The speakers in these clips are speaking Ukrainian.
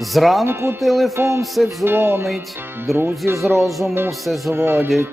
Зранку телефон все дзвонить, друзі з розуму все зводять,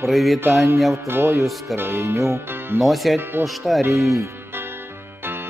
привітання в твою скриню носять поштарі.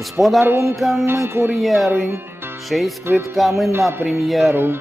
З подарунками кур'єри, ще й з квитками на прем'єру.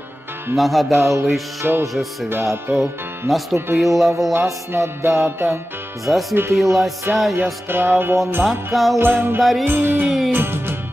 Нагадали, що вже свято, наступила власна дата, засвітилася яскраво на календарі.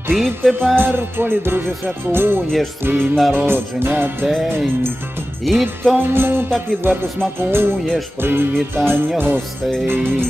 Ти тепер в полі друзі святкуєш свій народження день, і тому так відверто смакуєш привітання гостей.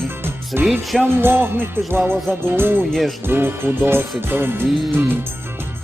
Свічам вогник ти жваво задуєш, духу досить тобі.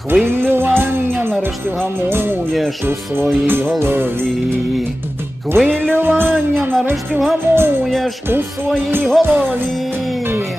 Хвилювання нарешті вгамуєш у своїй голові. Хвилювання нарешті вгамуєш у своїй голові.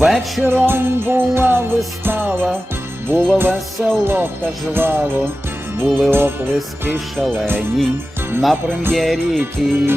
Вечором була вистава, було весело та жваво, були оплески шалені на прем'єрі тій.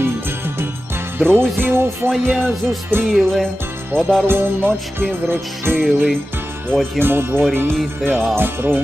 Друзі у фоє зустріли, подаруночки вручили, потім у дворі театру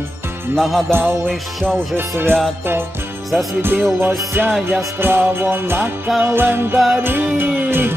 нагадали, що вже свято засвітилося яскраво на календарі.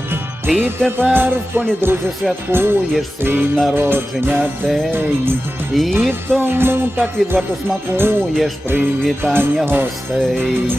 Ти тепер в полі друзів святкуєш свій народження день, і тому так відверто смакуєш привітання гостей.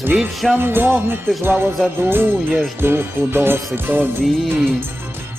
Свічам вогник ти жваво задуєш, духу досить тобі.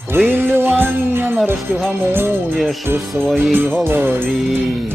Хвилювання нарешті гамуєш у своїй голові.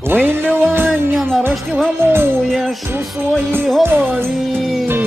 Хвилювання нарешті гамуєш у своїй голові.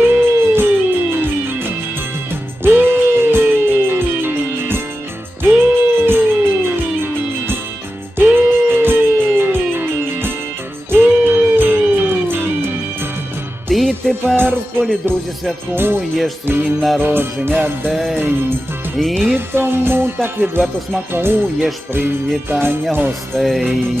Тепер в полі друзі святкуєш свій народження день, і тому так відверто смакуєш привітання гостей.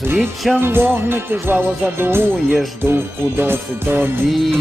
Свічам вогник ти жваво задуєш, духу досить тобі.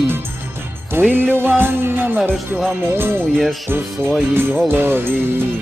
Хвилювання нарешті гамуєш у своїй голові.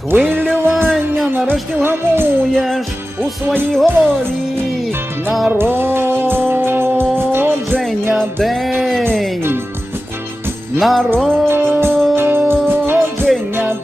Хвилювання нарешті гамуєш у своїй голові. Народження день. Народження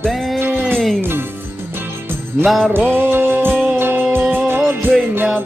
день. Народження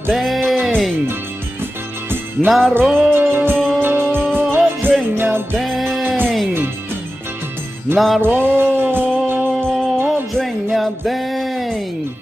день. Народження день. Народження день.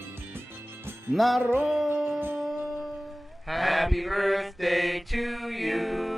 Народ... Happy birthday to you.